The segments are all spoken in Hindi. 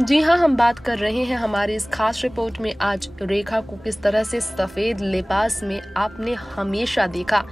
जी हाँ हम बात कर रहे हैं हमारे इस खास रिपोर्ट में। आज रेखा को किस तरह से सफ़ेद लिबास में आपने हमेशा देखा?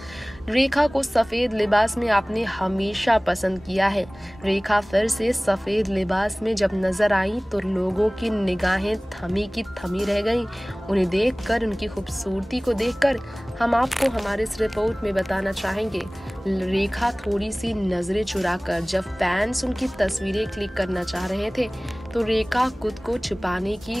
रेखा को सफ़ेद लिबास में आपने हमेशा पसंद किया है। रेखा फिर से सफ़ेद लिबास में जब नज़र आई तो लोगों की निगाहें थमी की थमी रह गईं। उन्हें देखकर, उनकी खूबसूरती को देखकर हम आपको हमारे इस रिपोर्ट में बताना चाहेंगे। रेखा थोड़ी सी नज़रें चुराकर, जब फैंस उनकी तस्वीरें क्लिक करना चाह रहे थे तो रेखा खुद को छुपाने की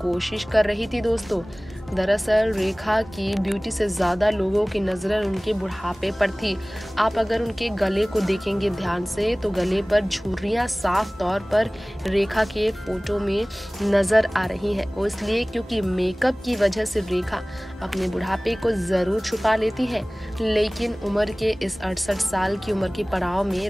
कोशिश कर रही थी दोस्तों। दरअसल रेखा की ब्यूटी से ज़्यादा लोगों की नज़र उनके बुढ़ापे पर थी। आप अगर उनके गले को देखेंगे ध्यान से तो गले पर झुर्रियाँ साफ़ तौर पर रेखा के फ़ोटो में नज़र आ रही हैं। वो इसलिए क्योंकि मेकअप की वजह से रेखा अपने बुढ़ापे को ज़रूर छुपा लेती है। लेकिन उम्र के इस अड़सठ साल की उम्र के पड़ाव में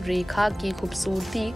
रेखा की खूबसूरती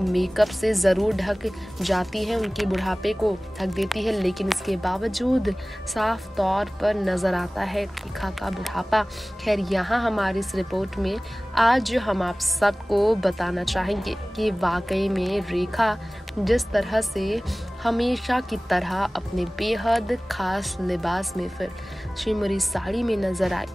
मेकअप से ज़रूर ढक जाती है, उनके बुढ़ापे को ढक देती है, लेकिन इसके बावजूद साफ़ तौर पर नज़र आता है रेखा का बुढ़ापा। खैर, यहाँ हमारी इस रिपोर्ट में आज हम आप सबको बताना चाहेंगे कि वाकई में रेखा जिस तरह से हमेशा की तरह अपने बेहद खास लिबास में फिर शिमरी साड़ी में नज़र आई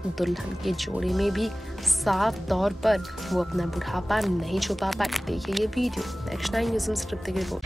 दुल्हन के जोड़े में भी साफ़ तौर पर वो अपना बुढ़ापा नहीं छुपा पाए। देखिए ये video next time news report.